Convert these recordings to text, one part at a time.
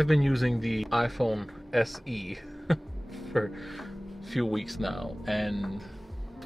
I've been using the iPhone SE for a few weeks now, and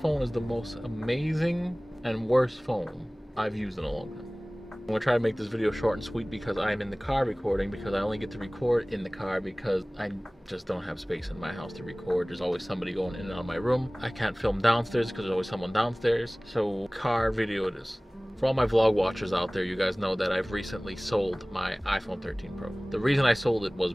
phone is the most amazing and worst phone I've used in a long time. I'm gonna try to make this video short and sweet because I'm in the car recording because I only get to record in the car because I just don't have space in my house to record. There's always somebody going in and out of my room. I can't film downstairs because there's always someone downstairs. So car video it is. For all my vlog watchers out there, you guys know that I've recently sold my iPhone 13 Pro. The reason I sold it was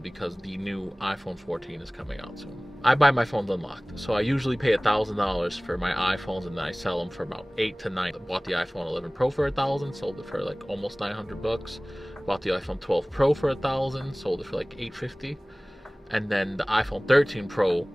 because the new iPhone 14 is coming out soon. I buy my phones unlocked, so I usually pay $1,000 for my iPhones and then I sell them for about 8 to 9. I bought the iPhone 11 Pro for 1000 sold it for like almost 900 bucks. Bought the iPhone 12 Pro for 1000 sold it for like 850 And then the iPhone 13 Pro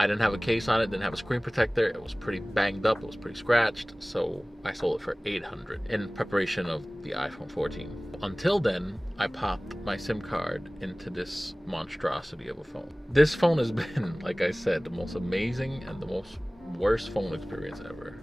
I didn't have a case on it, didn't have a screen protector. It was pretty banged up, it was pretty scratched, so I sold it for 800 in preparation of the iPhone 14. Until then, I popped my SIM card into this monstrosity of a phone. This phone has been, like I said, the most amazing and the most worst phone experience ever.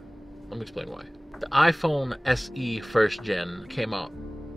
Let me explain why. The iPhone SE first gen came out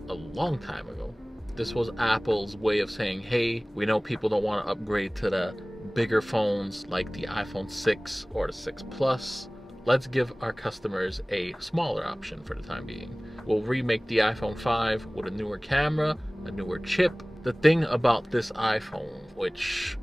a long time ago. This was Apple's way of saying, hey, we know people don't want to upgrade to the bigger phones like the iPhone 6 or the 6 Plus, let's give our customers a smaller option for the time being. We'll remake the iPhone 5 with a newer camera, a newer chip. The thing about this iPhone, which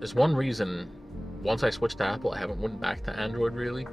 is one reason once I switched to Apple, I haven't went back to Android really.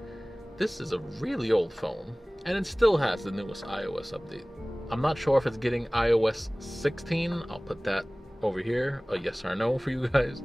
This is a really old phone, and it still has the newest iOS update. I'm not sure if it's getting iOS 16. I'll put that over here, a yes or no for you guys.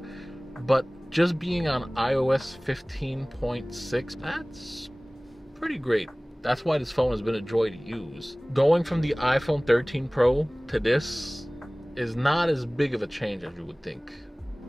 But just being on iOS 15.6, that's pretty great. That's why this phone has been a joy to use. Going from the iPhone 13 Pro to this is not as big of a change as you would think.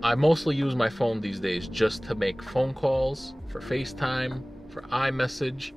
I mostly use my phone these days just to make phone calls, for FaceTime, for iMessage,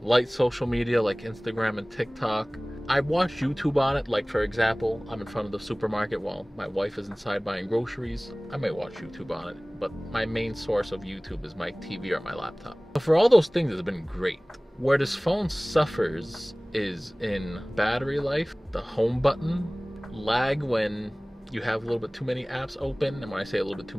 light social media like Instagram and TikTok, I watch YouTube on it. Like, for example, I'm in front of the supermarket while my wife is inside buying groceries. I might watch YouTube on it, but my main source of YouTube is my TV or my laptop. But for all those things, it's been great. Where this phone suffers is in battery life, the home button, lag when you have a little bit too many apps open. And when I say a little bit too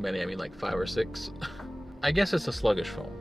many, I mean like five or six. I guess it's a sluggish phone.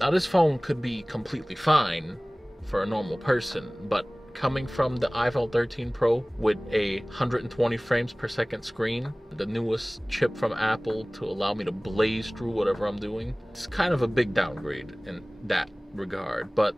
Now, this phone could be completely fine for a normal person, but coming from the iPhone 13 Pro with a 120 frames per second screen, the newest chip from Apple to allow me to blaze through whatever I'm doing. It's kind of a big downgrade in that regard, but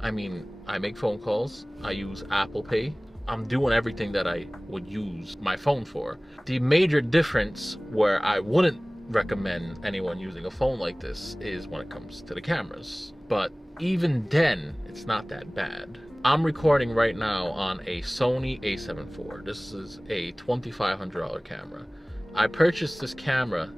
I mean, I make phone calls, I use Apple Pay, I'm doing everything that I would use my phone for. The major difference where I wouldn't recommend anyone using a phone like this is when it comes to the cameras. But even then, it's not that bad. I'm recording right now on a Sony a7 IV. This is a $2,500 camera. I purchased this camera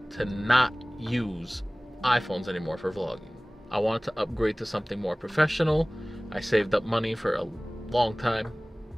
to not use iPhones anymore for vlogging. I wanted to upgrade to something more professional. I saved up money for a long time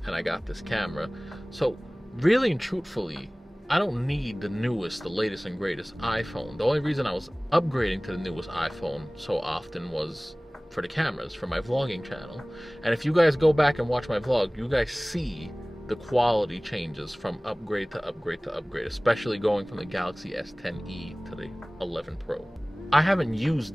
and I got this camera. So, really and truthfully, I don't need the newest, the latest and greatest iPhone. The only reason I was upgrading to the newest iPhone so often was for the cameras for my vlogging channel. And if you guys go back and watch my vlog, you guys see the quality changes from upgrade to upgrade to upgrade, especially going from the Galaxy S10e to the 11 Pro. I haven't used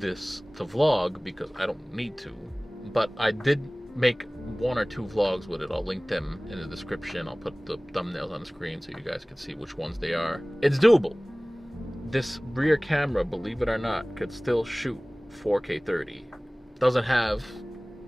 this to vlog because I don't need to, but I did make one or two vlogs with it. I'll link them in the description. I'll put the thumbnails on the screen so you guys can see which ones they are. It's doable. This rear camera, believe it or not, could still shoot 4K 30 doesn't have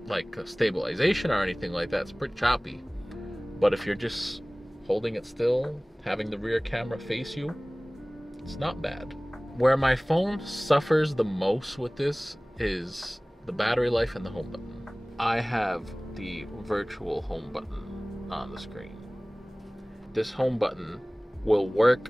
like a stabilization or anything like that. It's pretty choppy. But if you're just holding it still, having the rear camera face you, it's not bad. Where my phone suffers the most with this is the battery life and the home button. I have the virtual home button on the screen. This home button will work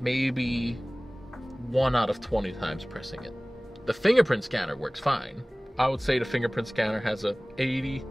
maybe one out of 20 times pressing it. The fingerprint scanner works fine, I would say the fingerprint scanner has a 80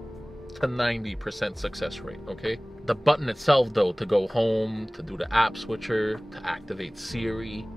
to 90% success rate, okay? The button itself though, to go home, to do the app switcher, to activate Siri,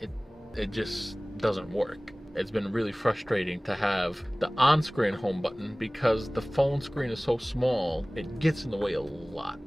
it it just doesn't work. It's been really frustrating to have the on-screen home button because the phone screen is so small, it gets in the way a lot.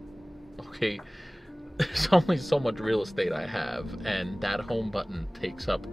Okay? there's only so much real estate I have, and that home button takes up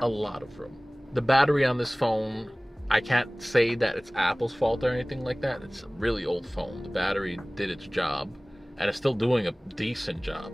a lot of room. The battery on this phone, I can't say that it's Apple's fault or anything like that. It's a really old phone. The battery did its job, and it's still doing a decent job.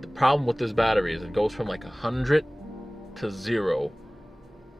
The problem with this battery is it goes from like 100 to zero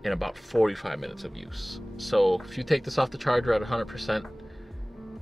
in about 45 minutes of use. So if you take this off the charger at 100%,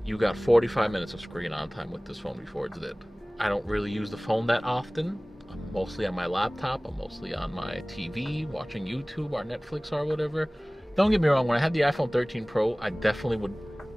you got 45 minutes of screen on time with this phone before it's dead. I don't really use the phone that often. I'm mostly on my laptop. I'm mostly on my TV, watching YouTube or Netflix or whatever. Don't get me wrong, when I had the iPhone 13 Pro, I definitely would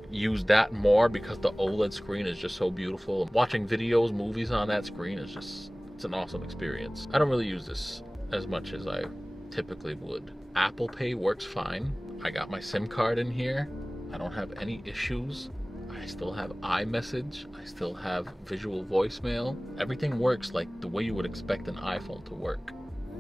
use that more because the OLED screen is just so beautiful. Watching videos, movies on that screen is just, it's an awesome experience. I don't really use this as much as I typically would. Apple Pay works fine. I got my SIM card in here. I don't have any issues. I still have iMessage. I still have visual voicemail. Everything works like the way you would expect an iPhone to work.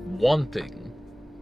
One thing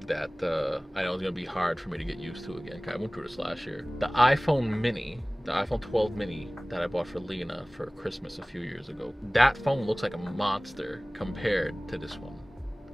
that uh, I know going to be hard for me to get used to again. I went through this last year. The iPhone Mini, the iPhone 12 Mini that I bought for Lena for Christmas a few years ago, that phone looks like a monster compared to this one.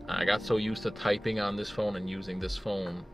I got so used to typing on this phone and using this phone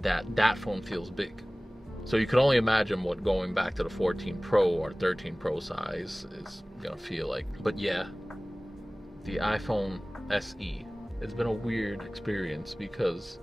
that that phone feels big. So you can only imagine what going back to the 14 Pro or 13 Pro size is gonna feel like. But yeah, the iPhone SE. It's been a weird experience because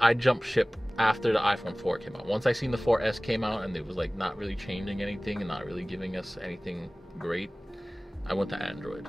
I jumped ship after the iPhone 4 came out. Once I seen the 4S came out and it was like not really changing anything and not really giving us anything great, I went to Android.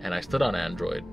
And I stood on Android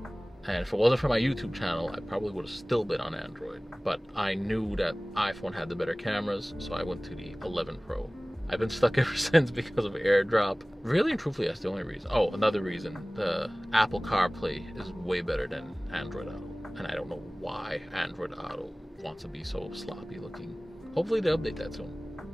and if it wasn't for my YouTube channel, I probably would have still been on Android. But I knew that iPhone had the better cameras, so I went to the 11 Pro. I've been stuck ever since because of AirDrop. Really and truthfully, that's the only reason. Oh, another reason. The Apple CarPlay is way better than Android Auto. And I don't know why Android Auto wants to be so sloppy looking. Hopefully they update that soon.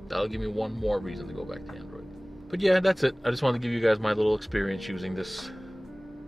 That'll give me one more reason to go back to Android. But yeah, that's it. I just wanted to give you guys my little experience using this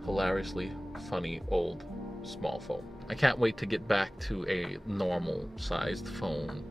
hilariously funny old small phone. I can't wait to get back to a normal sized phone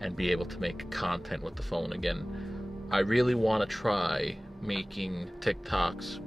and be able to make content with the phone again. I really want to try making TikToks,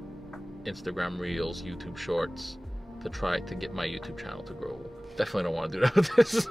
Instagram Reels, YouTube Shorts to try to get my YouTube channel to grow. Definitely don't want to do that with this.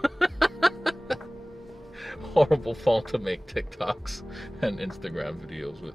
Horrible phone to make TikToks and Instagram videos with.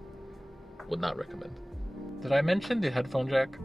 Would not recommend. Did I mention the headphone jack?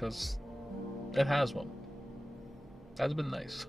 because it has one. That's been nice.